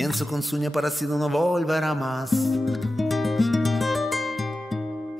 Pienso con sueño parecido no volverá más.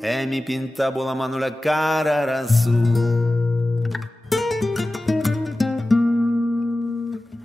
E mi pintavo la mano la cara era su.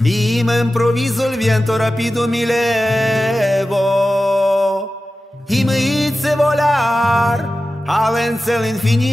Y me improviso el viento rápido mi levo. Y me hice volar a vencer el infinito.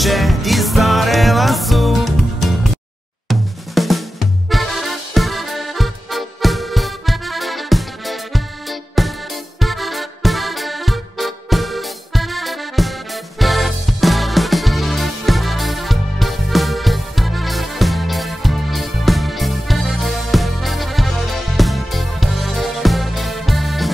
c'è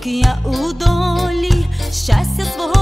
як я у долі, щастя свого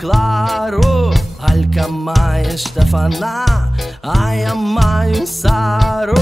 Клару, Алька має Штефана, а я маю Сару.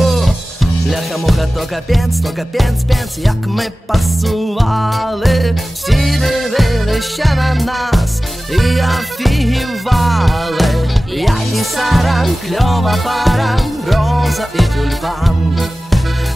Бляха муха, то капець, то капець, пець, як ми пасували, всі дивилися на нас і офігівали. Я і Сара, кльова пара, роза і тюльпан.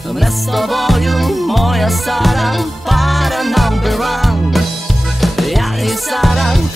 Мене з тобою, моя Сара,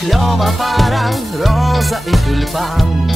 кльова пара, роза і тюльпан.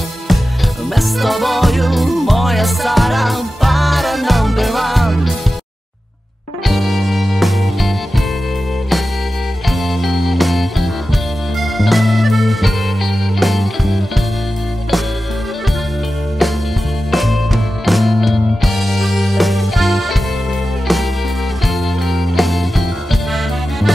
Ми з тобою, моя стара, пара нам one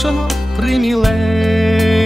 пташок примілений.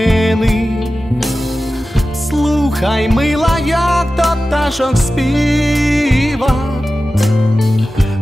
Слухай, мила, як то пташок співа,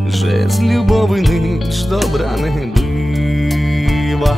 же з любови нич добра не бива.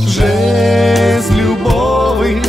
Же з любови,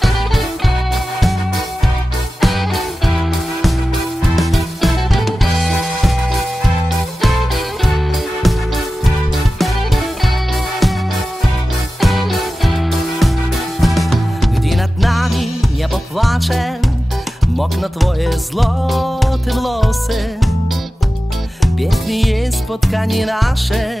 Pięknie jest spotkanie nasze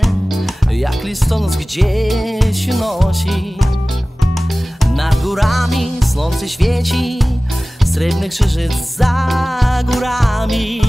Jak listonosz gdzieś nosi. Nad górami słońce świeci Srebrny krzyżyc za górami.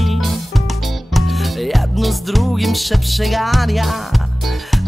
Jedno z drugim się przegania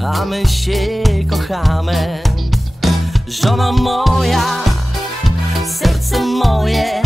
A my się kochamy. Żona moja, serce moje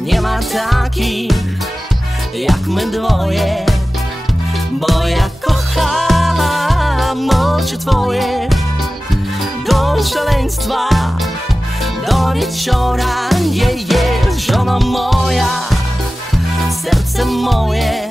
Nie ma takich jak my dwoje Bo ja kocham oczy twoje Do szaleństwa, do nieciora Je, je, żona moja, serce moje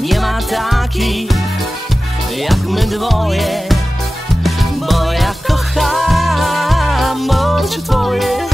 Nie ma takich jak my dwoje. Bo ja kocham oczy twoje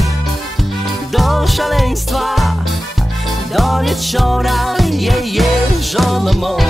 Do szaleństwa, do nieciora Je, je, żona moja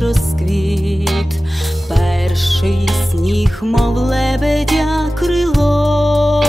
розквіт, перший сніг, мов лебедя крило.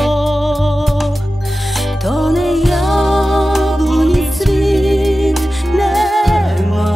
То не яблуні цвіт немай,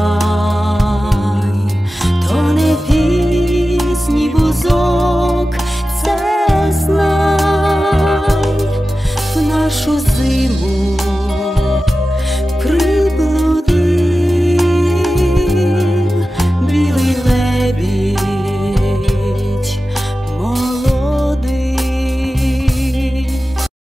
то не пісні бузок, це знай. В нашу зиму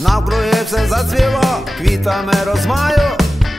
Навкруги все зацвіло, квітами розмаю.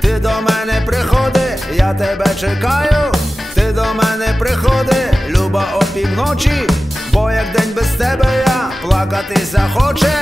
Ти до мене приходи, я тебе чекаю. Ти до мене приходи, люба опівночі, бо як день без тебе я плакатися хоче.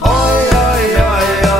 Ой-ой-ой-ой-ой,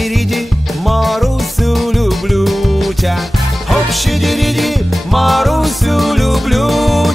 Хоп, Марусю, люблю тя. Хоп, шиді-ріді, Марусю, люблю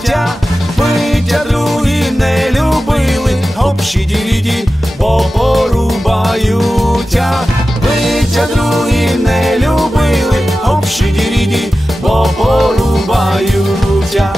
тя. Биття другі не любили. Хоп, шиді-ріді, бо порубають тя. Биття другі не любили. Хоп, шиді-ріді, бо порубають тя.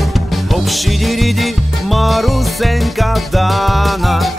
Хоп, шиді-ріді, Марусенька дана.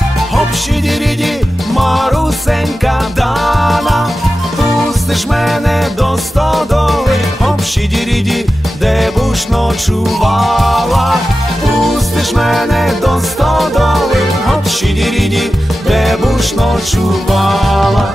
Хоп, шиді-ріді, Марусенька дана. Пустиш мене до стодоли, хоп, щиді-ріді, де буш ночувала. Пустиш мене до стодоли, хоп, щиді-ріді, де буш ночувала.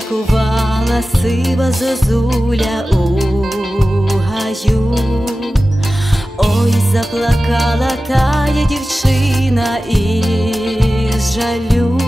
Закувала сива зозуля у гаю, ой, заплакала тая дівчина із жалю.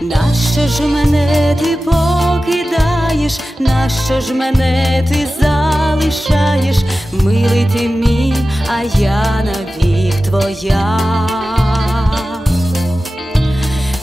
Нащо ж мене ти покидаєш, нащо ж мене ти залишаєш, милий ти мій, а я навік твоя.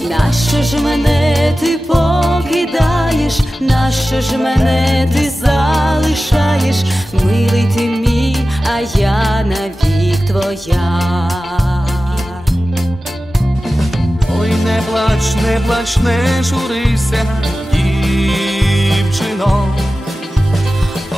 Нащо ж мене ти покидаєш, нащо ж мене ти залишаєш, милий ти мій, а я навік твоя. Ой, не плач, не плач, не журися, дівчино.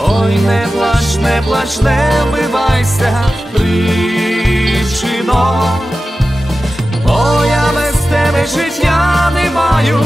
Ой, не плач, не плач, не вбивайся, причино. Я тебе життя не маю,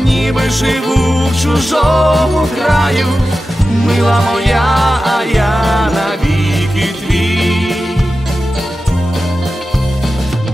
ніби живу в чужому краю, мила моя, а я навіки твій.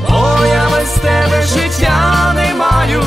Бо я без тебе життя не маю,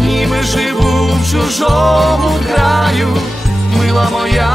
ніби живу в чужому краю, мила моя,